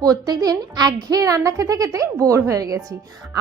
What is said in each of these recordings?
প্রত্যেকদিন একঘেয়ে রান্না খেতে খেতে বোর হয়ে গেছি।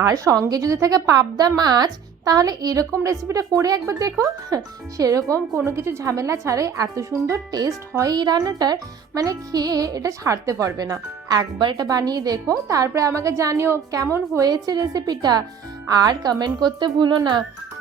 আর সঙ্গে যদি থাকে পাবদা মাছ, তাহলে এরকম রেসিপিটা করে একবার দেখো। সেরকম কোনো কিছু ঝামেলা ছাড়াই এত সুন্দর টেস্ট হয় এই রান্নাটার মানে খেয়ে এটা ছাড়তে পারবে না। একবার এটা বানিয়ে দেখো, তারপরে আমাকে জানিও কেমন হয়েছে রেসিপিটা আর কমেন্ট করতে ভুলো না।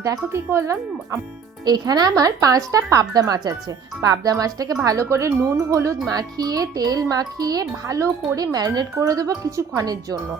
দেখো কি করলাম এখানে আমার পাঁচটা পাবদা মাছ আছে। পাবদা মাছটাকে ভালো করে নুন, হলুদ মাখিয়ে, তেল মাখিয়ে ভালো করে ম্যারিনেট করে দেবো কিছুক্ষণের জন্য।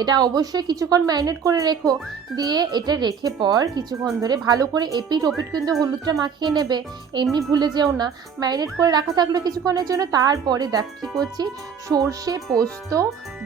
এটা অবশ্যই কিছুক্ষণ ম্যারিনেট করে রেখো। দিয়ে এটা রেখে পর কিছুক্ষণ ধরে ভালো করে এপিট ওপিট কিন্তু হলুদটা মাখিয়ে নেবে। এমনি ভুলে যেও না। ম্যারিনেট করে রাখা থাকল কিছুক্ষণের জন্য। তারপরে দেখ কী করছি। সর্ষে পোস্ত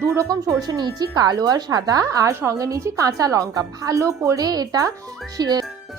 দু রকম সর্ষে নিয়েছি, কালো আর সাদা, আর সঙ্গে নিয়েছি কাঁচা লঙ্কা। ভালো করে এটা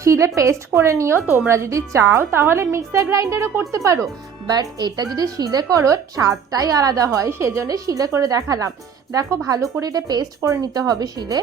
শিলে পেস্ট করে নিও তোমরা যদি চাও তাহলে মিক্সার গ্রাইন্ডারও করতে পারো। বাট এটা যদি শিলে করো, স্বাদটাই আলাদা হয়, সেজন্য শিলে করে দেখালাম। দেখো ভালো করে এটা পেস্ট করে নিতে হবে শিলে।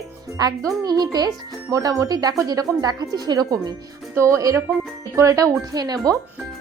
একদম মিহি পেস্ট মোটামুটি দেখো যেরকম দেখাচ্ছি সেরকমই। তো এরকম করে এটা উঠিয়ে নেব।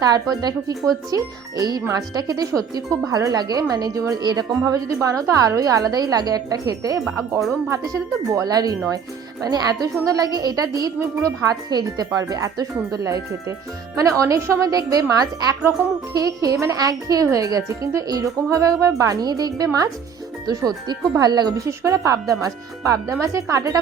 তারপর দেখো কি করছি, এই মাছটা খেতে সত্যি খুব ভালো লাগে। মানে এরকমভাবে যদি বানাও তো আরোই আলাদাই লাগে একটা খেতে। বা গরম ভাতের সাথে তো বলারই নয়। মানে এত সুন্দর লাগে, এটা দিয়ে তুমি পুরো ভাত খেয়ে দিতে পারবে। এত সুন্দর লাগে খেতে। মানে অনেক সময় দেখবে মাছ একরকম খেয়ে খেয়ে মানে একঘেয়ে হয়ে গেছে। কিন্তু এইরকমভাবে একবার বানিয়ে দেখবে মাছ, তো সত্যি খুব ভালো লাগে। বিশেষ করে পাবদা মাছ। পাবদা মাছের কাঁটাটা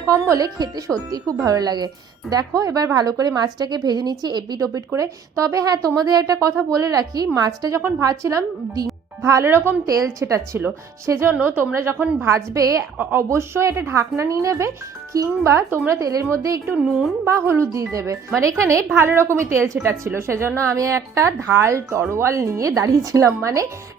কম বলে খেতে সত্যি খুব ভালো লাগে। দেখো, এবার ভালো করে মাছটাকে ভেজে নিচ্ছি এপিট ওপিট করে। তবে হ্যাঁ তোমাদের একটা কথা বলে রাখি, মাছটা যখন ভাজছিলাম দি- ভালো রকম তেল ছেটাচ্ছিল। সেজন্য তোমরা যখন ভাজবে অবশ্যই এটা ঢাকনা নিয়ে নেবে কিংবা তোমরা তেলের মধ্যে একটু নুন বা হলুদ দিয়ে দেবে। মানে এখানে ভালো রকমই তেল ছেটাচ্ছিল, সেজন্য আমি একটা ঢাল তরোয়াল নিয়ে দাঁড়িয়েছিলাম মানে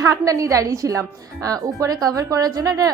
ঢাকনা নিয়ে দাঁড়িয়েছিলাম। উপরে কভার করার জন্য একটা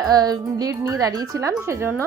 লিড নিয়ে দাঁড়িয়েছিলাম, সেজন্য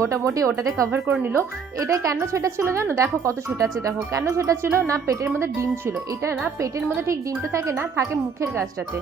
মোটামুটি ওটাতে কভার করে নিল। এটা কেন সেটা ছিল জানো? দেখো কত ছেটাচ্ছে, দেখো। কেন সেটা ছিল না, পেটের মধ্যে ডিম ছিল। এটা না, পেটের মধ্যে ঠিক ডিমটা থাকে না, থাকে মুখের গাছটাতে।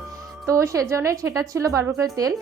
তো সেজন্যই ছেটাচ্ছিল বারবার করে তেল।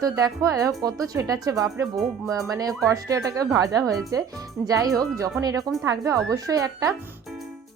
তো দেখো কত ছেটাচ্ছে, বাপরে বউ মানে কষ্টে ওটাকে ভাজা হয়েছে। যাই হোক যখন এরকম থাকবে অবশ্যই একটা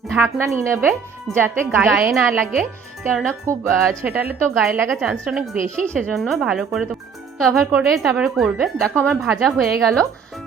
ঢাকনা নিয়ে নেবে যাতে গায়ে না লাগে। কেননা খুব আহ, ছেটালে তো গায়ে লাগার চান্সটা অনেক বেশি সেজন্য ভালো করে তো কভার করে তারপরে করবে। দেখো আমার ভাজা হয়ে গেল।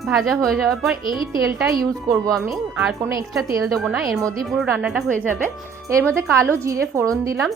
ভাজা হয়ে যাওয়ার পর এই তেলটা ইউজ করব আমি। আর কোনো এক্সট্রা তেল দেবো না, এর মধ্যেই পুরো রান্নাটা হয়ে যাবে। এর মধ্যে কালো জিরে ফোড়ন দিলাম।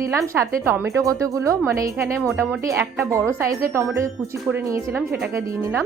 দিলাম সাথে টমেটো কতগুলো মানে এখানে মোটামুটি একটা বড় সাইজের টমেটোকে কুচি করে নিয়েছিলাম, সেটাকে দিয়ে নিলাম।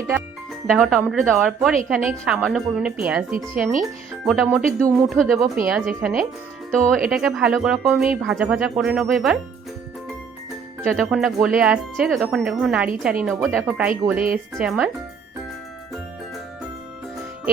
এটা দেখো টমেটো দেওয়ার পর এখানে সামান্য পরিমাণে পেঁয়াজ দিচ্ছি আমি। মোটামুটি দু মুঠো দেবো পেঁয়াজ এখানে। তো এটাকে ভালো রকম আমি ভাজা ভাজা করে নেব এবার। যতক্ষণ না গলে আসছে, ততক্ষণ এরকম নাড়িয়ে চাড়িয়ে নেব। দেখো প্রায় গলে এসছে আমার।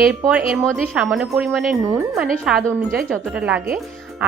এরপর এর মধ্যে সামান্য পরিমাণে নুন মানে স্বাদ অনুযায়ী যতটা লাগে।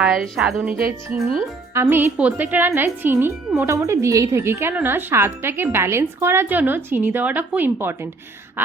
আর স্বাদ অনুযায়ী চিনি। আমি প্রত্যেকটা রান্নায় চিনি মোটামুটি দিয়েই থাকি। কেননা স্বাদটাকে ব্যালেন্স করার জন্য চিনি দেওয়াটা খুব ইম্পর্টেন্ট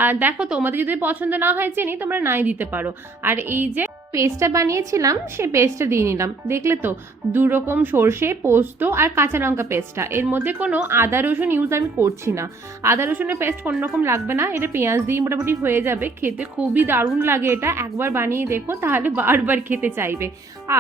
আর দেখো, তোমাদের যদি পছন্দ না হয় চিনি, তোমরা নাই দিতে পারো। আর এই যে পেস্টটা বানিয়েছিলাম, সে পেস্টটা দিয়ে নিলাম। দেখলে তো দু রকম সর্ষে, পোস্ত আর কাঁচা লঙ্কা পেস্টটা। এর মধ্যে কোনো আদা, রসুন ইউজ আমি করছি না। আদা, রসুনের পেস্ট কোনো রকম লাগবে না, এটা পেঁয়াজ দিয়ে মোটামুটি হয়ে যাবে। খেতে খুবই দারুণ লাগে এটা। একবার বানিয়ে দেখো, তাহলে বারবার খেতে চাইবে।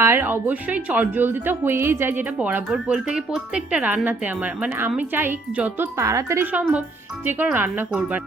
আর অবশ্যই চটজলদি তো হয়েই যায়, যেটা বরাবর বলে থেকে প্রত্যেকটা রান্নাতে আমার। মানে আমি চাই যত তাড়াতাড়ি সম্ভব যে কোনো রান্না করবার।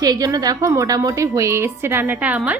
সেই জন্য দেখো, মোটামুটি হয়ে এসছে রান্নাটা আমার।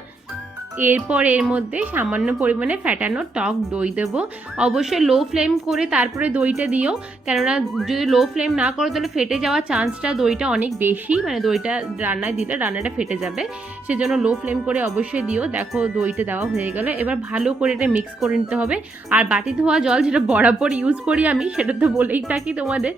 এরপর এর মধ্যে সামান্য পরিমাণে ফ্যাটানো টক দই দেবো। অবশ্যই লো ফ্লেম করে তারপরে দইটা দিও। কেননা যদি লো ফ্লেম না করো, তাহলে ফেটে যাওয়ার চান্সটা দইটা অনেক বেশি। মানে দইটা রান্নায় দিলে রান্নাটা ফেটে যাবে। সেজন্য লো ফ্লেম করে অবশ্যই দিও। দেখো দইটা দেওয়া হয়ে গেল। এবার ভালো করে এটা মিক্স করে নিতে হবে। আর বাটি ধোয়া জল যেটা বরাবর ইউজ করি আমি, সেটা তো বলেই থাকি তোমাদের।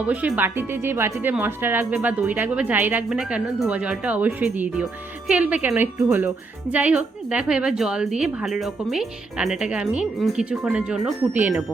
অবশ্যই বাটিতে যে বাটিতে মশলা রাখবে বা দই রাখবে বা যাই রাখবে না কেন, ধোয়া জলটা অবশ্যই দিয়ে দিও। ফেলবে কেন একটু হলো যাই হোক দেখো এবার জল দিয়ে ভালো রকমই রান্নাটাকে আমি কিছুক্ষণের জন্য ফুটিয়ে নেব।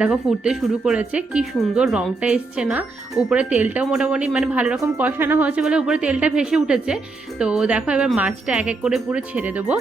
দেখো ফুটতে শুরু করেছে, কি সুন্দর রংটা এসছে না। উপরে তেলটাও মোটামুটি মানে ভালো রকম কষানো হয়েছে বলে উপরে তেলটা ভেসে উঠেছে। তো দেখো এবার মাছটা এক এক করে পুরো ছেড়ে দেবো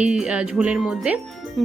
এই ঝোলের মধ্যে।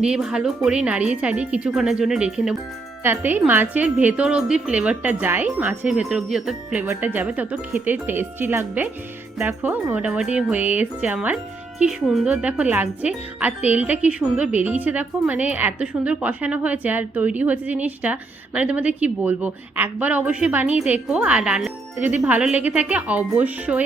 দিয়ে ভালো করে নাড়িয়ে চাড়িয়ে কিছুক্ষণের জন্য রেখে নেব। তাতে মাছের ভেতর অবধি ফ্লেভারটা যায়। মাছের ভেতর অবধি যত ফ্লেভারটা যাবে, তত খেতে টেস্টি লাগবে। দেখো, মোটামুটি হয়ে এসছে আমার। কি সুন্দর দেখো লাগছে। আর তেলটা কি সুন্দর বেরিয়েছে দেখো। মানে এত সুন্দর কষানো হয়েছে আর তৈরি হয়েছে জিনিসটা। মানে তোমাদের কি বলব? একবার অবশ্যই বানিয়ে দেখো। আর রান্না যদি ভালো লেগে থাকে, অবশ্যই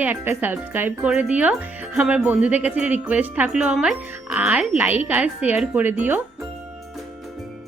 একটা সাবস্ক্রাইব করে দিও। আমার বন্ধুদের কাছে রিকোয়েস্ট থাকল আমার। আর লাইক আর শেয়ার করে দিও।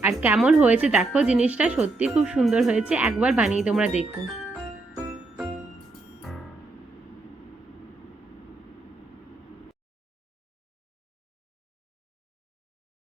আর কেমন হয়েছে দেখো জিনিসটা সত্যি খুব সুন্দর হয়েছে। একবার বানিয়ে তোমরা দেখো।